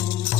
you.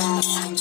Thank